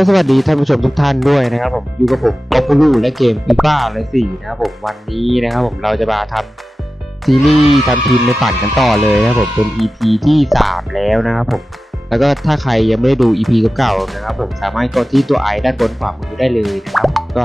ก็สวัสดีท่านผู้ชมทุกท่านด้วยนะครับผมอยู่กับผมป๊อปปูลูและเกมฟีฟ่าและสี่นะครับผมวันนี้นะครับผมเราจะมาทำซีรีส์ทำทีมในฝันกันต่อเลยนะครับผมเป็น EP ที่สามแล้วนะครับผมแล้วก็ถ้าใครยังไม่ได้ดู EP เก่าๆนะครับผมสามารถกดที่ตัวไอด้านบนขวามือได้เลยนะครับ ก็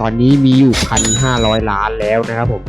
ตอนนี้มีอยู่พันห้าร้อยล้านแล้วนะครับผม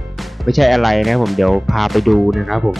ไม่ใช่อะไรนะครับผมเดี๋ยวพาไปดูนะครับผม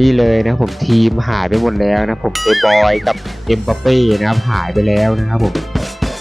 นี่เลยนะผมทีมหายไปหมดแล้วนะผมเอบอยกับเอ็มบัปเป้นะครับหายไปแล้วนะครับผม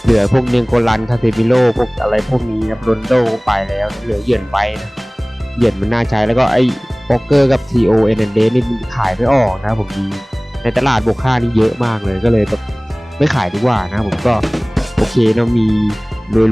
เหลือพวกเนียงโกลันคาเซมิโลพวกอะไรพวกนี้นะโรนโดไปแล้วเหลือเหยียนไปนะเหยียนมันน่าใช้แล้วก็ไอ้บ็อกเกอร์กับทีโอเอ็นเดนี่ขายไม่ออกนะครับผมดีในตลาดบวกค่านี่เยอะมากเลยก็เลยแบบไม่ขายดีกว่านะผมก็โอเคเนาะมี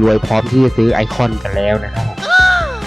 รวยๆพร้อมที่จะซื้อไอคอนกันแล้วนะครับ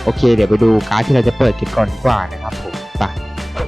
โอเค เดี๋ยวไปดูการ์ดที่เราจะเปิดกันก่อนดีกว่านะครับ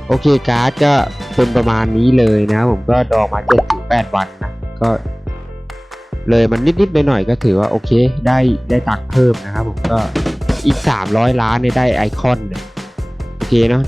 โอเคการ์ดก็เป็นประมาณนี้เลยนะ ผมก็ดองมา7ถึง8วันนะก็เลยมันนิดๆหน่อยๆก็ถือว่าโอเคได้ได้ตักเพิ่มนะครับผมก็อีก 300 ล้านเนี่ยได้ไอคอนเนี่ยโอเคเนาะ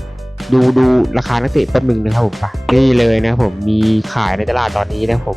ดูดูราคานักเตะแป๊บนึงนะครับผมไปนี่เลยนะผมมีขายในตลาดตอนนี้นะผม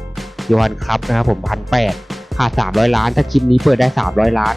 ยอนครับนะครับผมพันแปดขาด300ล้าน ถ้าคลิปนี้เปิดได้300ล้าน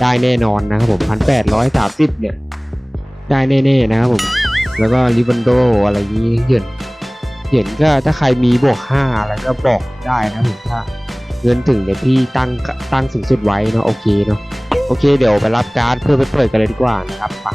ได้แน่นอนนะครับผมพันแปดร้อยสามสิบเนี่ย ได้แน่ๆนะครับผม แล้วก็ริบันโดอะไรอย่างนี้เหยินเหยินก็ถ้าใครมีบวกห้าอะไรก็บอกได้นะผมถ้าเงินถึงเดี๋ยวพี่ตั้งตั้งสูงสุดไว้เนาะโอเคเนาะโอเคเดี๋ยวไปรับการ์ดเพื่อไปเปิดกันเลยดีกว่านะครับไป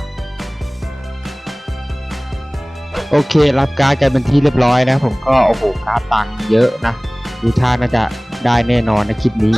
โอเค รับการ์ดกันเป็นที่เรียบร้อยนะผมก็โอ้โหการ์ดตังเยอะนะดูท่าน่าจะได้แน่นอนนะคลิปนี้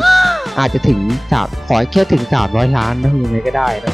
อาจจะถึงสามขอแค่ถึงสามร้อยล้านนะยังไงก็ได้นะ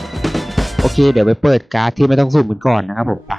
โอเค เดี๋ยวไปเปิดการ์ดที่ไม่ต้องสุ่มกันก่อนนะครับผมไป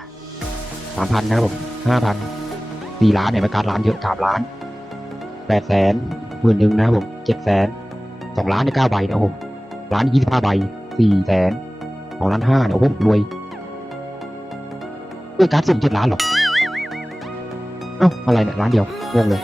สามพันนะครับผมห้าพันสี่ล้านเนี่ยมาการ์ดล้านเยอะสามล้านแปดแสนหมื่นหนึ่งนะครับผมเจ็ดแสนสองล้านในเก้าใบนะโอ้โหล้านยี่สิบห้าใบสี่แสนสองล้านห้าเนี่ยโอ้โหรวยเอ้ยการ์ดสุ่มเจ็ดล้านหรอเอ้าอะไรเนี่ยล้านเดียวงงเลย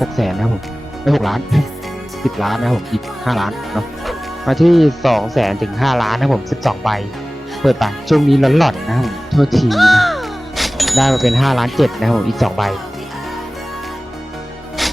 หกแสนนะครับผมไม่หกล้านสิบล้านนะครับผมอีกห้าล้านเนาะมาที่สองแสนถึงห้าล้านนะครับผมสิบสองใบเปิดไปช่วงนี้ร้นหล่อนๆนะครับผม โทษทีนะได้มาเป็นห้าล้านเจ็ดนะครับผมอีกสองใบ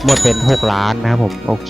หมดเป็นหกล้านนะครับผมโอเค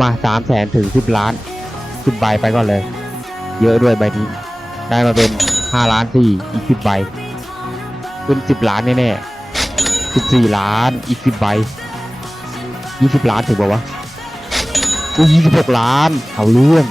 มาสามแสนถึงสิบล้านสิบใบไปก่อนเลย เยอะด้วยใบนี้ ได้มาเป็นห้าล้านสี่อีกสิบใบขึ้นสิบล้านแน่ๆสิบสี่ล้านอีกสิบใบยี่สิบล้านถึงบอกว่าวะอุ้ยยี่สิบหกล้านเอาเรื่อง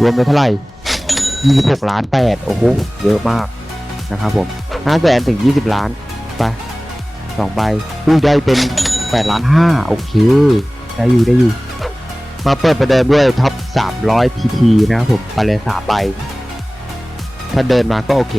รวมไปเท่าไหร่ยี่สิบหกล้านแปดโอ้โห เยอะมาก นะครับผมห้าแสนถึงยี่สิบล้านไปสองใบอุ้ได้เป็นแปดล้านห้าโอเค ได้อยู่ได้อยู่ มาเปิดประเดิมด้วยท็อปสามร้อยทีทีนะครับผมไปเลยสามใบ ถ้าเดินมาก็โอเค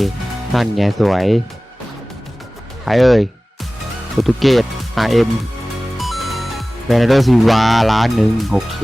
นั่นไงสวยใครเอ่ยโปรตุเกส RM เบรนเดอร์ซีวาล้านหนึ่งโอเค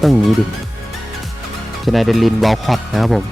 ต้องอย่างนี้ดิชนายเดลินวอลคอตนะครับผม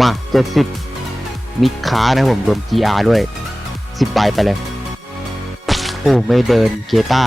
มาเจ็ดสิบมิค้านะผมรวม GR ด้วยสิบใบไปเลย โอ้ ไม่เดินเกต้า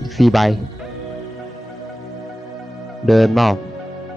อีกสี่ใบ เดินเปล่า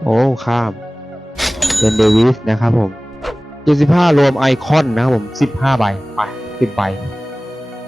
โอ้ ข้าม เดินเดวิสนะครับผมเจ็ดสิบห้ารวมไอคอนนะครับผมสิบห้าใบ ไปสิบใบ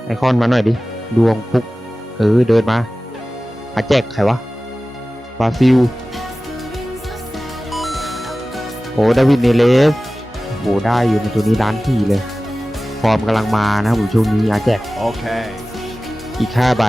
ไอคอนมาหน่อยดิ ดวงพุก เออ เดินมาหาแจกใครวะบราซิล โอ้ดาวิดเนเลสโอ้ได้อยู่ในตัวนี้ล้านที่เลย ฟอร์มกำลังมานะครับผมช่วงนี้อาแจก Okay. อีกห้าใบ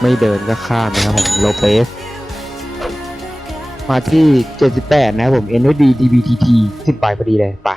ไม่เดินก็ข้ามนะครับผมโลเปสมาที่ 78 นะครับผม NSD DBTT 10ใบพอดีเลยไป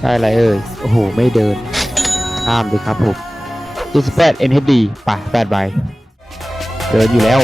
ได้อะไรเอ่ย โอ้โห ไม่เดิน ข้ามเลยครับผม78 NHD ไป8ใบ เดินอยู่แล้ว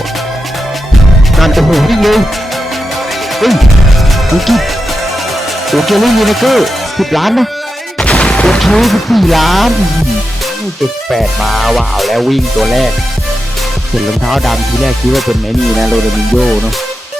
นั่นโอ้โหวิ่งเลยเฮ้ยดูกิโอเคเลยยูไนเกอร์10ล้านนะโอเค14ล้านเจ็ดแปดมาว้าวแล้ววิ่งตัวแรกเห็นรองเท้าดำทีแรกคิดว่าเป็นไอ้นี่นะโรเดมิโยเนาะ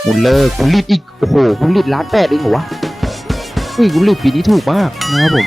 มุลเลอร์คุณลิดอีกโอ้โหคุณลิดล้านแปดเองเหรอวะเฮ้ยคุณลิดปีนี้ถูกมากนะครับผม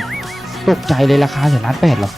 ตกใจเลยราคาถึงล้านแปดหรอง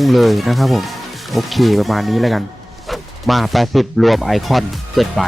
งเลยนะครับผม โอเคประมาณนี้แล้วกัน มาแปดสิบรวมไอคอนเจ็ดใบ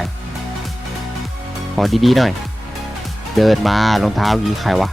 ขอดีๆหน่อย เดินมารองเท้าอย่างนี้ใครวะ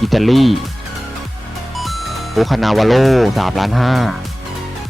อิตาลีโอคานาวาโลสามล้านห้า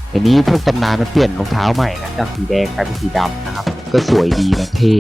เดี๋ยวนี้พวกตำนานมันเปลี่ยนรองเท้าใหม่นะจากสีแดงกลายเป็นสีดำนะครับ ก็สวยดีนะเท่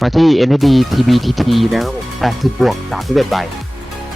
มาที่ ND TBTT นะครับผม80บวก31ใบ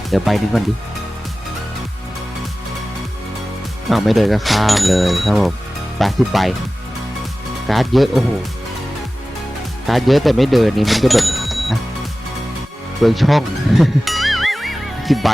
เดี๋ยวใบนึงก่อนดิอ้าวไม่เดินก็ข้ามเลยครับผม 80ใบการ์ดเยอะโอ้โห การ์ดเยอะแต่ไม่เดินนี่มันก็แบบนะเปลืองช่องสิบใบ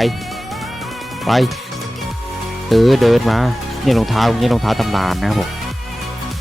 ไปเออเดินมาเนี่ยรองเท้าเนี่ยรองเท้าตำนานนะครับผม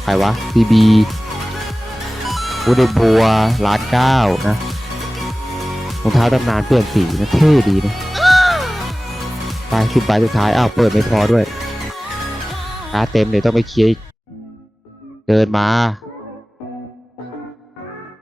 ใครวะ CB บูเดบัวร้านเก้านะรองเท้าตำนานเปลี่ยนสีนะเท่ดีนะไปสิบใบสุดท้ายอ้าวเปิดไม่พอด้วยการ์ดเต็มเดี๋ยวต้องไปเคลียร์ เดินมา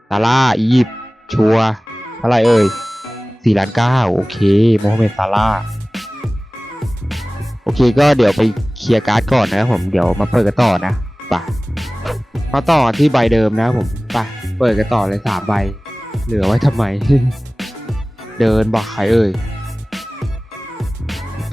ซาร่าอียิปต์ชัวเท่าไรเอ่ยสี่ล้านเก้าโอเคโมฮัมเหม็ดซาร่าโอเคก็เดี๋ยวไปเคลียร์การ์ดก่อนนะครับผมเดี๋ยวมาเปิดกันต่อนะไปมาต่อที่ใบเดิมนะผมไปเปิดกันต่อเลยสามใบ เหลือไว้ทำไม เดินบอกใครเอ่ย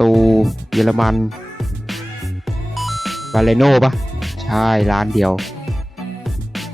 ตูเยอรมัน บาเลโน่ปะใช่ร้านเดียว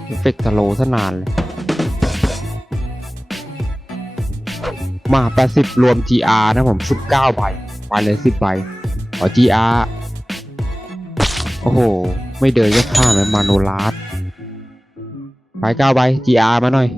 เอฟเฟกต์สโลซะนานเลย มา 80 รวม GR นะผม 19 ใบ ไปเลย 10 ใบอ๋อ GR โอ้โห ไม่เดินก็ข้ามเลยมาโนลาสไป9ใบ GR มาหน่อย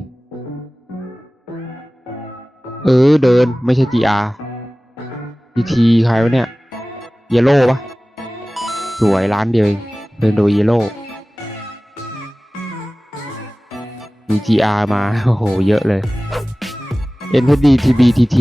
เออ เดินไม่ใช่ GR GT ใครวะเนี่ย เยลโล่ปะ สวยร้านเดียวเองเดินโดยเยโ l มี GR มา โอ้โห เยอะเลย NHD TBTT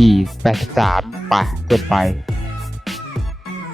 83ไปเกินไป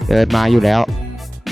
เดินมาอยู่แล้ว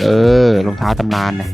เออรองเท้าตำนานนะ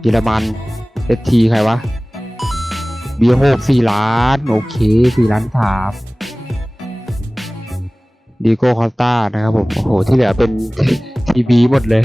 เยอรมัน ST ใครวะเบียร์โฮกสี่ล้าน โอเคสี่ล้านสามดีโก้คอสตานะครับผม โอ้โห ที่เหลือเป็น TB หมดเลย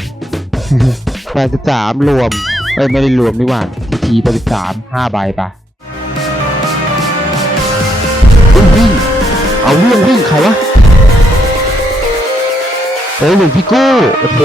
แปดสิบสามรวมเอ้ยไม่ได้รวมนี่หว่าทีทีแปดสิบสามห้าใบปะวิ่งเอาเรื่องวิ่งใครวะโอ้ยหนึ่งพี่โก้โอ้โห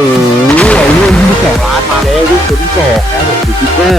เอาเรื่องที่สองล้านมาแล้ววิ่งตัวที่สองนะหนึ่งพี่โก้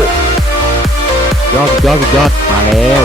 ยอดสุดยอดสุดยอดมาแล้ว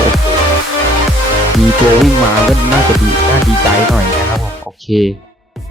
มีตัววิ่งมาก็น่าจะดีน่าดีใจหน่อยนะครับผมโอเค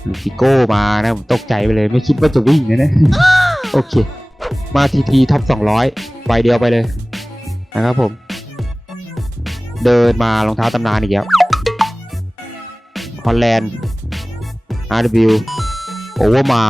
ลูกฟิโก้มานะผมตกใจไปเลยไม่คิดว่าจะวิ่งนะเนี่ยโอเค มาทีทีท็อปสองร้อยใบเดียวไปเลย นะครับผม เดินมารองเท้าตำนานอีกแล้วฮอลแลนด์ RW โอเวอร์มา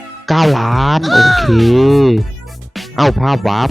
9 ล้าน โอเค เอ้าภาพวาร์ป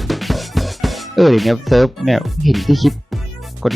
เออเดี๋ยวนี้เซิร์ฟเนี่ย เห็นที่คลิป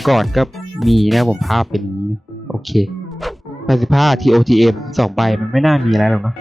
ก่อนๆก็มีนะผมภาพเป็นอย่างนี้ โอเค 85 TOTM สองใบมันไม่น่ามีอะไรหรอกนะ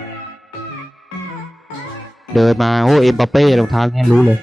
เดินมาโอ้เอ็มบัปเป้รองเท้าเนี่ยรู้เลย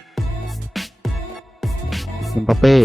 เอ็มบัปเป้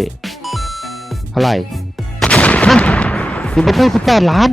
เท่าไหร่ฮะเอ็มบัปเป้สิบแปดล้าน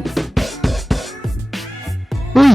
เฮ้ย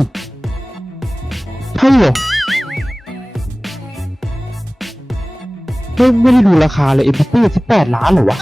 ใช่เหรอไม่ไม่ได้ดูราคาเลยเอ็มบัปเป้สิบแปดล้านเหรอวะ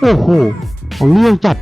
โอ้โหเอาเรื่องจัด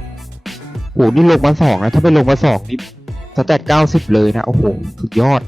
โอ้นี่ลงมาสองนะ ถ้าไปลงมาสองนี่สแตทเก้าสิบเลยนะ โอ้โห สุดยอด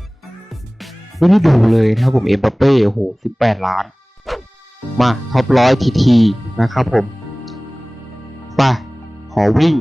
ไม่ได้ดูเลยนะครับผมเอ็มบัปเป้ โอ้โหสิบแปดล้าน มาท็อปร้อยทีทีนะครับผม ไป ขอวิ่ง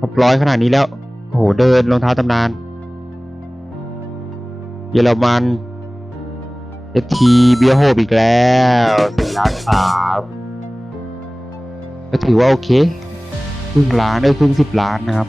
ท็อปร้อยขนาดนี้แล้ว โอ้โห เดินรองเท้าตำนาน เยอรมันเอทีเบียโฮบอีกแล้วสี่ล้านสามก็ถือว่าโอเค ครึ่งล้านได้ครึ่งสิบล้านนะครับ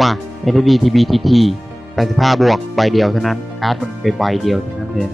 มาเอทีดีทีบีทีที85 บวกใบเดียวเท่านั้นการ์ดมันเป็นใบเดียวเท่านั้นเอง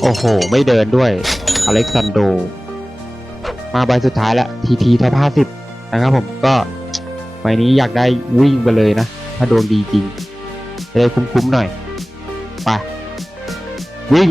โอ้โห ไม่เดินด้วยอเล็กซานโด มาใบสุดท้ายละทีทีท็อป50 นะครับผมก็ใบนี้อยากได้วิ่งไปเลยนะ ถ้าโดนดีจริงจะได้คุ้มๆหน่อย ไป วิ่ง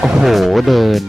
โอ้โห เดิน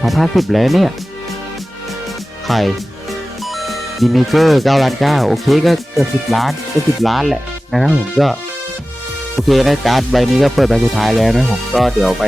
ท็อป50แล้วเนี่ย ใครดีเมเกอร์9ล้าน9โอเคก็เกือบสิบล้านก็สิบล้านแหละนะครับผมก็ โอเคได้การ์ดใบนี้ก็เปิดใบสุดท้ายแล้วนะผมก็เดี๋ยวไป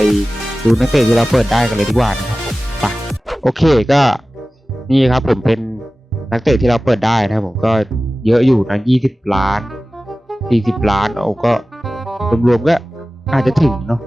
ดูนักเตะที่เราเปิดได้กันเลยดีกว่านะครับผมไปโอเคก็นี่ครับผมเป็นนักเตะที่เราเปิดได้นะครับผมก็เยอะอยู่นะยี่สิบล้านสี่สิบล้านโอ้ก็รวมๆก็อาจจะถึงเนาะ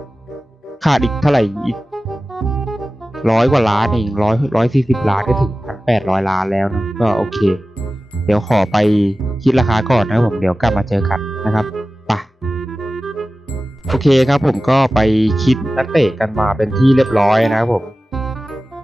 ขาดอีกเท่าไหร่อีก ร้อยกว่าล้านเองร้อยร้อยสี่สิบล้านก็ถึงพันแปดร้อยล้านแล้วนะก็โอเค เดี๋ยวขอไปคิดราคาก่อนนะครับผมเดี๋ยวกลับมาเจอกันนะครับไปโอเคครับผมก็ไปคิดนักเตะกันมาเป็นที่เรียบร้อยนะครับผม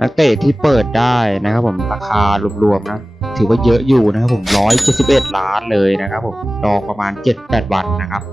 นักเตะที่เปิดได้นะครับผมราคารวมๆนะถือว่าเยอะอยู่นะครับผมร้อยเจ็ดสิบเอ็ดล้านเลยนะครับผมดอประมาณเจ็ดแปดวันนะครับ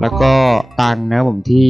แล้วก็ตังนะครับผมที่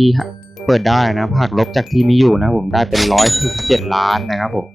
เปิดได้นะหักลบจากที่มีอยู่นะผมได้เป็นร้อยสิบเจ็ดล้านนะครับผม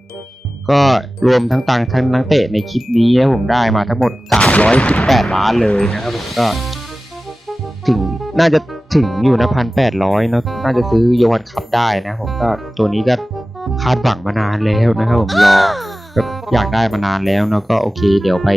ก็รวมทั้งตังทั้งนักเตะในคลิปนี้นะผมได้มาทั้งหมดสามร้อยสิบแปดล้านเลยนะครับผมก็ ถึงน่าจะถึงอยู่นะพันแปดร้อยเนาะน่าจะซื้อโยฮันคัพได้นะผมก็ตัวนี้ก็คาดหวังมานานแล้วนะครับผมรออยากได้มานานแล้วเนาะก็โอเค เดี๋ยวไป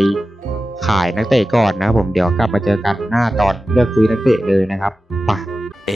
ขายนักเตะก่อนนะครับผมเดี๋ยวกลับมาเจอกันหน้าตอนเลือกซื้อนักเตะเลยนะครับไป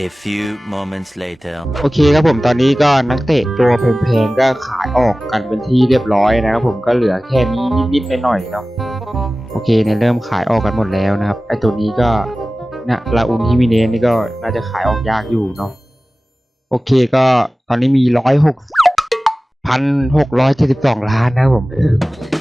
A few moments later. โอเคครับผมตอนนี้ก็นักเตะตัวแพงๆก็ขายออกกันเป็นที่เรียบร้อยนะครับผมก็เหลือแค่นี้นิดๆหน่อยๆเนาะโอเคเนี่ยเริ่มขายออกกันหมดแล้วนะครับไอตัวนี้ก็นะลาอุนฮิมิเนสนี่ก็น่าจะขายออกยากอยู่เนาะโอเคก็ตอนนี้มีร้อยหกพันหกร้อยเจ็ดสิบสองล้านนะครับผม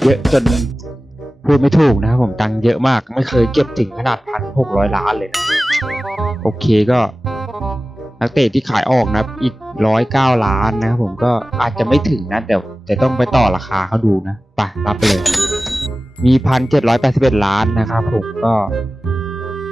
เยอะจนพูดไม่ถูกนะครับผมตังค์เยอะมากไม่เคยเก็บถึงขนาดพันหกร้อยล้านเลยนะโอเคก็ นักเตะที่ขายออกนะครับ อีกร้อยเก้าล้านนะครับผมก็อาจจะไม่ถึงนะแต่แต่ต้องไปต่อราคาเขาดูนะไปรับไปเลย มีพันเจ็ดร้อยแปดสิบเอ็ดล้านนะครับผมก็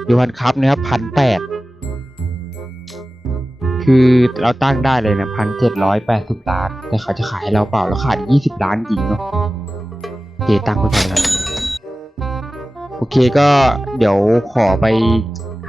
ยูฮันคัพนะครับพันแปดคือเราตั้งได้เลยนะพันเจ็ดร้อยแปดสิบล้าน แต่เขาจะขายให้เราเปล่าเราขาดยี่สิบล้านจริงเนาะเกตั้งไปก่อนนะโอเคก็เดี๋ยวขอไป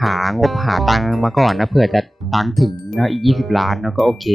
หางบหาตังค์มาก่อนนะเผื่อจะตังค์ถึงนะอีกยี่สิบล้านนะก็โอเค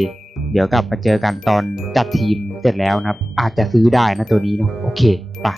เดี๋ยวกลับมาเจอกันตอนจัดทีมเสร็จแล้วนะครับ อาจจะซื้อได้นะตัวนี้เนาะโอเคไป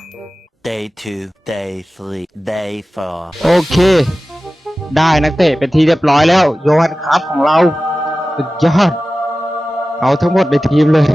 Day 2, Day 3, Day 4. โอเค ได้นักเตะเป็นที่เรียบร้อยแล้วโยฮันครับของเราสุดยอด เอาทั้งหมดในทีมเลย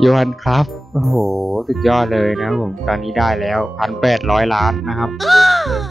โยฮันครับ โอ้โห สุดยอดเลยนะครับผม ตอนนี้ได้แล้วพันแปดร้อยล้านนะครับ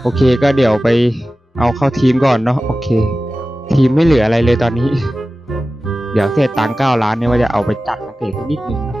โอเคก็เดี๋ยวไปเอาเข้าทีมก่อนเนาะโอเค ทีมไม่เหลืออะไรเลยตอนนี้ เดี๋ยวเศษตังค์เก้าล้านเนี่ยว่าจะเอาไปจัดนักเตะสักนิดนึงนะ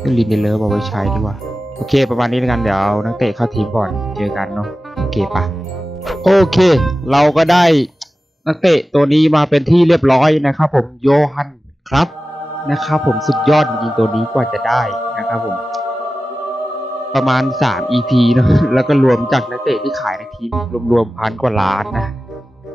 ซึ่งลินเดเลอร์เอาไว้ใช้ดีกว่าโอเค ประมาณนี้แล้วกันเดี๋ยวเอานักเตะเข้าทีมก่อนเจอกันเนาะโอเคปะโอเค เราก็ได้นักเตะตัวนี้มาเป็นที่เรียบร้อยนะครับ ผมโยฮันครับนะครับ ผมสุดยอดจริงๆตัวนี้กว่าจะได้นะครับผม ประมาณ 3 EP เนอะแล้วก็รวมจากนักเตะที่ขายในทีมรวมๆพันกว่าล้านนะ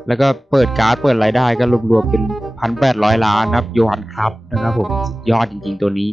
แล้วก็เปิดการ์ดเปิดรายได้ก็รวมๆเป็นพันแปดร้อยล้านนะครับโยฮันครับนะครับผมสุดยอดจริงๆตัวนี้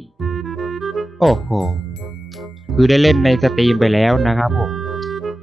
โอ้โห คือได้เล่นในสตรีมไปแล้วนะครับผม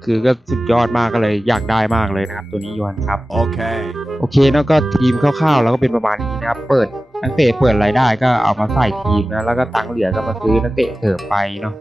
คือก็สุดยอดมากก็เลยอยากได้มากเลยนะครับ ตัวนี้โยฮันครับ Okay. โอเคแล้วก็ทีมคร่าวๆแล้วก็เป็นประมาณนี้นะครับ เปิดนักเตะเปิดรายได้ก็เอามาใส่ทีมนะแล้วก็ตังค์เหลือก็มาซื้อนักเตะเสริมไปเนาะ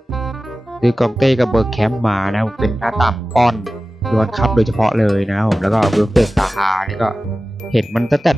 ซื้อกองเต้กับเบิร์กแคมป์มานะเป็นหน้าตามป้อนยวนคัพโดยเฉพาะเลยนะครับผมแล้วก็เบิร์กเฟสตาฮานี่ก็เห็นมันแต่แต่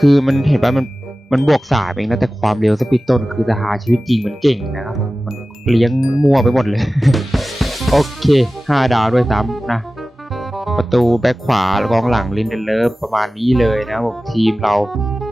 คือมันเห็นว่ามันมันบวกสามเองนะแต่ความเร็วสปีดต้นคือตาฮาชีวิตจริงมันเก่งนะครับ มันเลี้ยงมั่วไปหมดเลย โอเคห้าดาวด้วยซ้ำนะ ประตูแบ็คขวากองหลังลินเดนเลิฟประมาณนี้เลยนะครับผมทีมเรา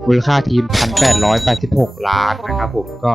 มูลค่าทีม 1,886 ล้านนะครับผมก็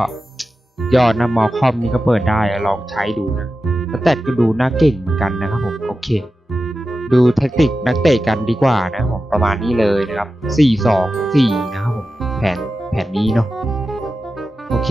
ยอดนะมอคอมนี่ก็เปิดได้ลองใช้ดูนะสแตทก็ดูน่าเก่งเหมือนกันนะครับผมโอเค ดูแท็กติกนักเตะกันดีกว่านะครับผมประมาณนี้เลยนะครับ 4-2-4 นะครับผมแผนแผนนี้เนาะโอเค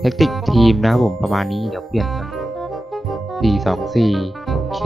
แท็กติกทีมนะครับผมประมาณนี้เดี๋ยวเปลี่ยนกัน4-2-4 โอเค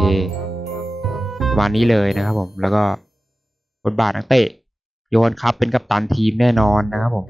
ประมาณนี้เลยนะครับผมแล้วก็บทบาทนักเตะโยนครับเป็นกัปตันทีมแน่นอนนะครับผม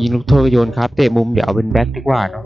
ยิงลูกโทษก็โยนครับ เตะมุมเดี๋ยวเอาเป็นแบ็คดีกว่าเนาะ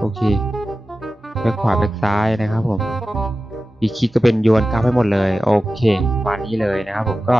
โอเคแบ็คขวาแบ็คซ้ายนะครับผมอีกคิดก็เป็นโยนครับให้หมดเลย โอเคมานี้เลยนะครับผมก็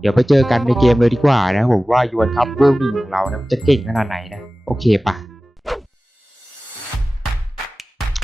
เดี๋ยวไปเจอกันในเกมเลยดีกว่านะครับผมว่าโยนครับเวลหนึ่งของเรานะจะเก่งขนาดไหนนะโอเคปะ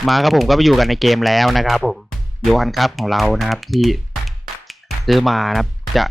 มาครับผมก็ไปอยู่กันในเกมแล้วนะครับผมโยฮันครับของเรานะครับที่ซื้อมานะครับจะ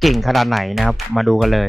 เก่งขนาดไหนนะครับ มาดูกันเลย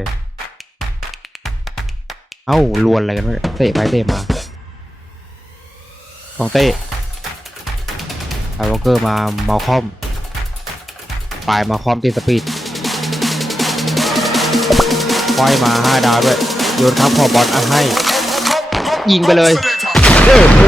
เอ้าลวนอะไรกันวะเตะไปเตะมาของเต้ไอวอลเกอร์มาเมาคอมปลายมาคอมตีสปีดปล่อยมาห้าดาวด้วย โยนครับขอบอลอะให้ ยิงไปเลยโอ้โห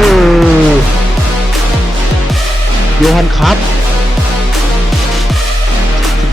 โยฮันครับ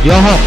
ยอด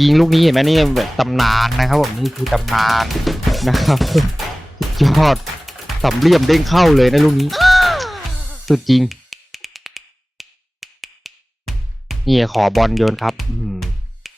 ยิงลูกนี้เห็นไหมนี่แบบตำนานนะครับผมนี่คือตำนานนะครับยอดสำเลี่ยมเด้งเข้าเลยนะลูกนี้ สุดจริง นี่ขอบอลโยนครับ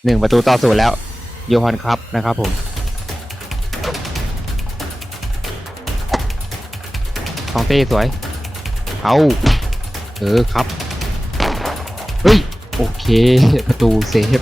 หนึ่งประตูต่อศูนย์แล้ว โยฮันครับนะครับผมของเต้สวย เอาเออครับ เฮ้ย โอเค ประตูเซฟ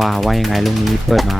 ว่าว่ายังไงลูกนี้เปิดมา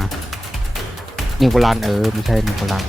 นิโคลันเออไม่ใช่นิโคลัน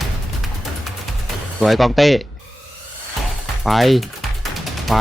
สวยกองเต้ไปไป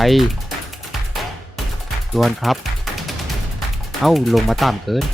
ดวนครับ เอ้าลงมาต่ำเกิน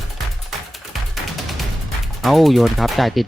เอ้าโยนครับจ่ายติด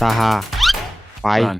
ตาฮาไป Run.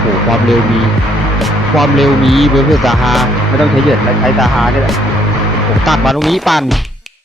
โอ้โหความเร็วมี ความเร็วมีเบอร์เพื่อซาฮาไม่ต้องใช้เหยินแล้วใช้ซาฮานี่แหละ โอ้โหตัดมาตรงนี้ปั่น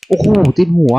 โอ้โหติดหัว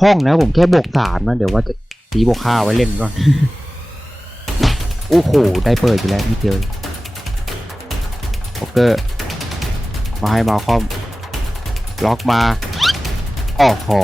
คล่องนะผมแค่บวกสามนะเดี๋ยวว่าจะตีบวกห้าไว้เล่นก่อนโอ้โหได้เปิดอยู่แล้วนิดเดียวโอเกอร์มาให้มาคอม ล็อกมาอ้อหอ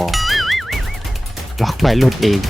ล็อกไปหลุดเอง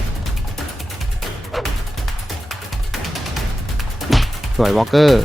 สวยวอลเกอร์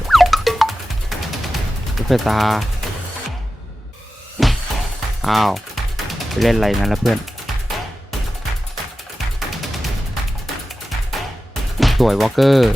เฟตา อ้าวไปเล่นอะไรนั้นล้วเพื่อน สวยวอลเกอร์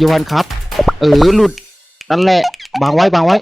ยวันครับ เออหลุด นั่นแหละ บางไว้บางไว้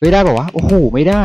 ไม่ได้บอกว่าวะ โอ้โห ไม่ได้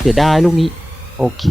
เสียดายลูกนี้ โอเค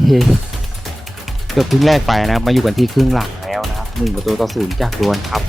เกือบครึ่งแรกไปนะมาอยู่กันที่ครึ่งหลังแล้วนะครับหนึ่งประตูต่อศูนย์จากดวนครับ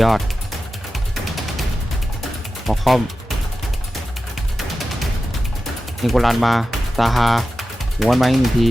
ยอด อคอมนิโคลันมาซาฮาหัวนมาอีกหนึ่งที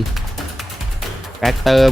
แบ็กเติม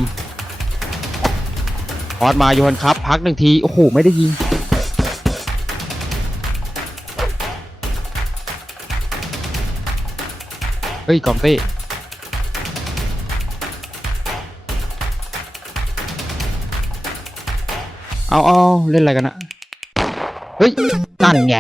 พอดมาโยนครับ พักหนึ่งที โอ้โห ไม่ได้ยิง เฮ้ย กองเต้เอาเอาเล่นอะไรกันนะ เฮ้ยนั่นไง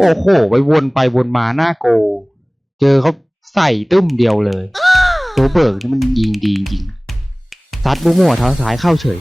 โอ้โห ไปวนไปวนมาหน้าโก เจอเขาใส่ตึ้มเดียวเลยโรเบิร์กนี่มันยิงดีจริงซัดบุมั่วเท้าซ้ายเข้าเฉย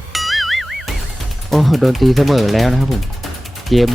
โอ้โดนตีเสมอแล้วนะครับผม เกม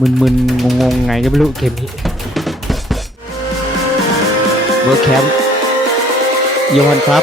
มึนๆงงๆไงก็ไม่รู้เกมนี้เวิร์แคมป์โยฮันครับ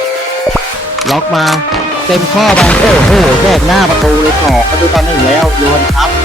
ล็อกมาเต็มข้อไปโอ้โหแทกหน้าประตูเลยสอกประตูตอนหนึ่งแล้วโยนครับ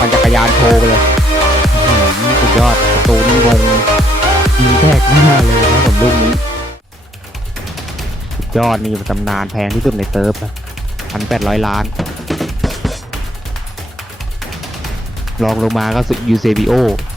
ปั่นจักรยานโชว์ไปเลยอื้อหือสุดยอดประตูนี่งงยิงแทรกหน้าเลยนะผมลูกนี้สุดยอดนี่ตำนานแพงที่สุดในเซิร์ฟนะพันแปดร้อยล้านลองลงมาก็สุดยูเซบิโอ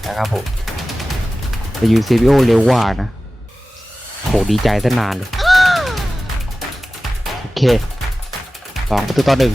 นะครับผมแต่ยูเซบิโอเร็วกว่านะโหดีใจซะนานเลย โอเคสองประตูต่อหนึ่ง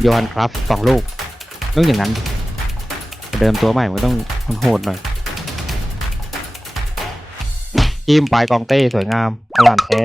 โยฮันครับสองลูก ต้องอย่างนั้น เดิมตัวใหม่มันต้องมันโหดหน่อยจิ้มปลายกองเต้สวยงามอลานแท้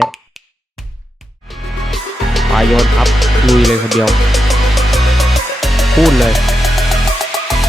ปลายโยนครับลุยเลยคนเดียว พูดเลย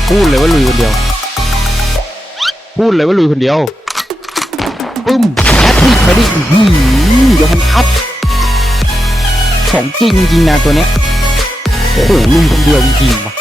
พูดเลยว่าลุยคนเดียว พูดเลยว่าลุยคนเดียวปึ้มแอตติกไปดิหือโยฮันครับของจริงจริงนะตัวเนี้ยโอ้โหลุงคนเดียวจริงว่ะ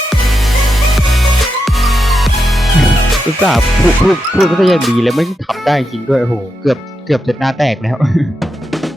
อุตส่าห์พูดพูดพูดก็จะยังดีเลยไม่ทำได้จริงด้วยโอ้โหเกือบเกือบจะหน้าแตกแล้ว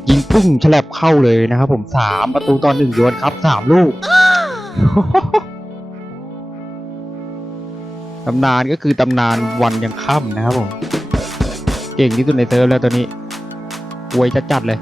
ยิงปุ้งฉลับเข้าเลยนะครับผมสามประตูตอนหนึ่งโยนครับสามลูกตำนานก็คือตำนานวันยังค่ำนะครับผมเก่งที่สุดในเซิร์ฟแล้วตัวนี้อวยจัดๆเลย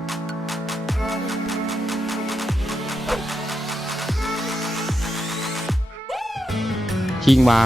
ชิงมา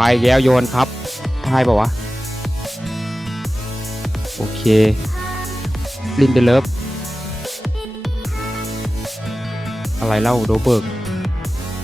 ไปอีกแล้วโยนครับทายป่าวะ โอเค ลินเดเลฟอะไรเล่าโดเบิร์ก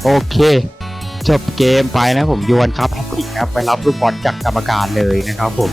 โอเค จบเกมไปนะผมโยนครับแฮตติกนะครับไปรับลูกบอลจากกรรมการเลยนะครับผม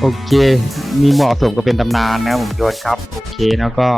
โอเค มีเหมาะสมกับเป็นตำนานนะผมโยนครับ โอเคแล้วก็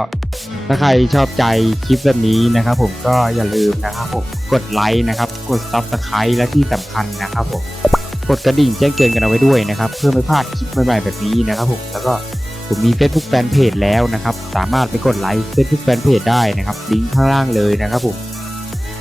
ถ้าใครชอบใจคลิปแบบนี้นะครับผมก็อย่าลืมนะครับผมกดไลค์นะครับ กดซับสไครต์และที่สำคัญนะครับผมกดกระดิ่งแจ้งเตือนกันเอาไว้ด้วยนะครับ เพื่อไม่พลาดคลิปใหม่ๆแบบนี้นะครับผมแล้วก็ผมมี Facebook Fanpage แล้วนะครับ สามารถไปกดไลค์ Facebook Fanpage ได้นะครับลิงก์ข้างล่างเลยนะครับผม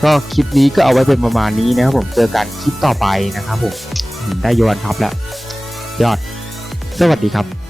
ก็คลิปนี้ก็เอาไว้เป็นประมาณนี้นะครับผมเจอกันคลิปต่อไปนะครับผมได้โยนครับแล้วยอด สวัสดีครับ